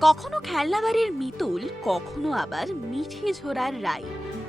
কখনো খেলনাবাড়ির মিতুল, কখনো আবার মিঠি ঝোড়ার রায়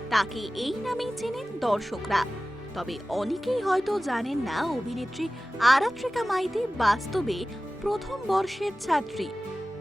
তাকে এই নামেই চেনেন দর্শকরা। তবে অনেকেই হয়তো জানেন না অভিনেত্রী আরাত্রিকা মাইতি বাস্তবে প্রথম বর্ষের ছাত্রী।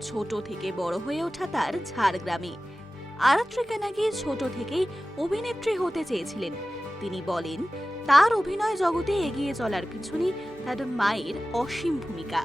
ছোট থেকে বড় হয়ে ওঠা তার ঝাড়গ্রামে। আরাত্রিকা নাকি ছোট থেকেই অভিনেত্রী হতে চেয়েছিলেন। তিনি বলেন, তার অভিনয় জগতে এগিয়ে চলার পিছনে তার মায়ের অসীম ভূমিকা।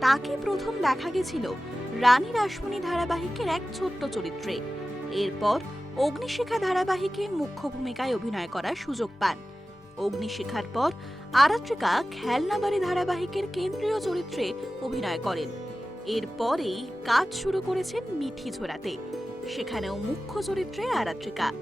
তাকে প্রথম দেখা গেছিল রানী রাসমণি ধারাবাহিকের এক ছোট্ট চরিত্রে। এরপর অগ্নিশিখা ধারাবাহিকে মুখ্য ভূমিকায় অভিনয় করার সুযোগ পান। অগ্নিশিখার পর আরাত্রিকা খেলনাবাড়ি ধারাবাহিকের কেন্দ্রীয় চরিত্রে অভিনয় করেন। এরপরেই কাজ শুরু করেছেন মিঠি ঝোড়াতে সেখানেও মুখ্য চরিত্রে আরাত্রিকা।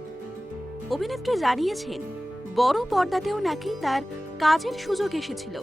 অভিনেত্রী জানিয়েছেন, বড় পর্দাতেও নাকি তার কাজের সুযোগ এসেছিল।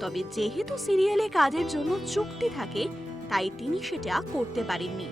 তবে যেহেতু সিরিয়ালে কাজের জন্য চুক্তি থাকে, তাই তিনি সেটা করতে পারেননি।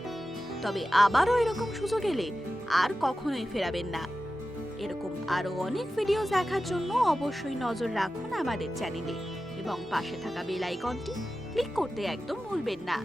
তবে আবারও এরকম সুযোগ এলে আর কখনোই ফেরাবেন না। এরকম আরও অনেক ভিডিও দেখার জন্য অবশ্যই নজর রাখুন আমাদের চ্যানেলে এবং পাশে থাকা বেল আইকনটি ক্লিক করতে একদম ভুলবেন না।